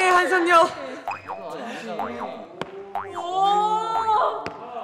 사랑해 한선녀.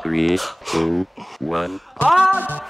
Three, two, one. 아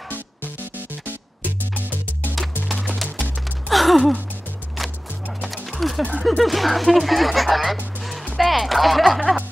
네.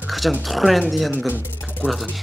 가장 트렌디한 건 벽고라더니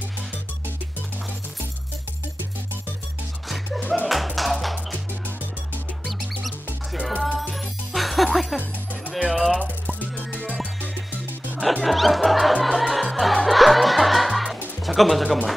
잠깐만 잠깐만.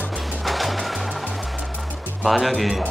만약에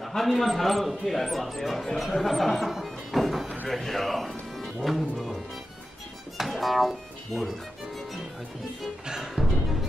한이만 잘하면 오케이 날 것 같아요.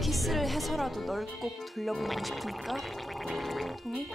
키스를 해서라도 널 꼭 돌려보내고 싶으니까. 동의?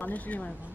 안 해주지 말고.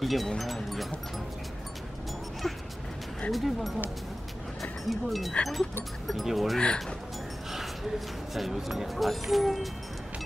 이게 뭐냐 이게 하트. 어딜 봐서 이걸로. 이게 원래 자 요즘에 하트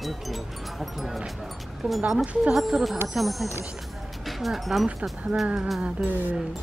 이렇게 이렇게 하트는 그러면 나무 스트 하트로 다 같이 한번 해줍시다. 하나, 나무 스타트 하나, 둘.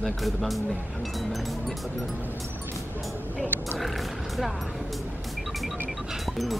난 그래도 막내 항상 막내 어디 가도 막내. 그리고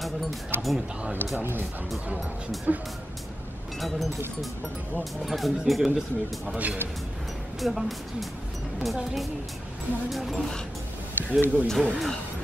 사과는 다 보면 다 요새 안무에 다 이거 들어 진짜. 어, 어, 다 던졌어. 이렇게 던졌으면 이렇게 돼. 이거 망치지. 이거 이거 이거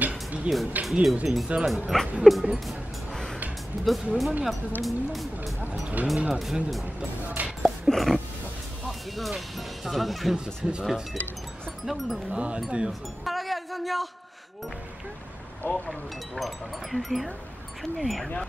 이- 이게 이게 요새 인싸라니까 이거 이거. 너 돌머니 앞에서 하는 거야? 저희나 트렌드를 못 따라. 어, 이거. 잠깐 편집 편집해 주세요. 너무 너무. 아안 돼요. 사랑해 한선녀. 안녕하세요. 선녀예요.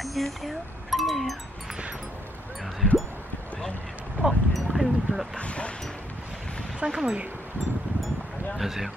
안녕하세요. 선녀예요. 어, 아이고 불렀다. 쌍카마게. 안녕하세요.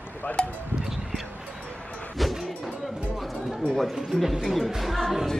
뭐가 땡기면 땡기면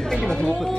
땡기면 더 먹거든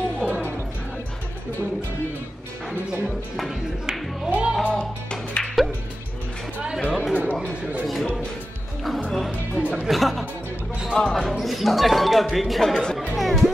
진짜 기가 막혀서.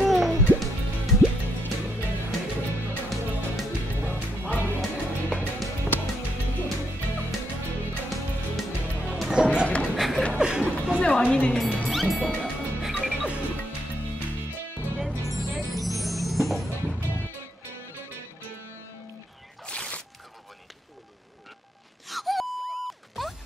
선의 왕이네.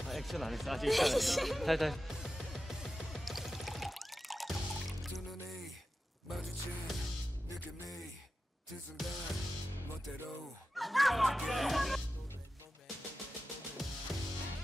아, 액션.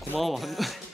고마워 한.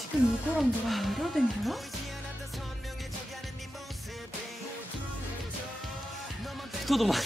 지금 이거랑 너랑 연결된 거야? 스토도 많이.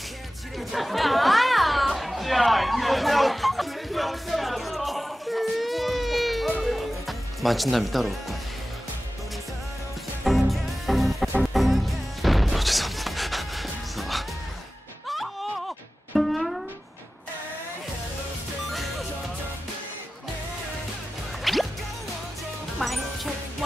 만친남이 따로 없군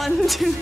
원두.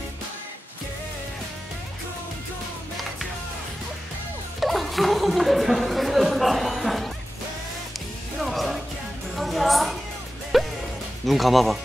눈 감아봐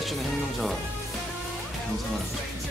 해주는 혁명자 감사한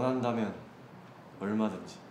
원한다면 얼마든지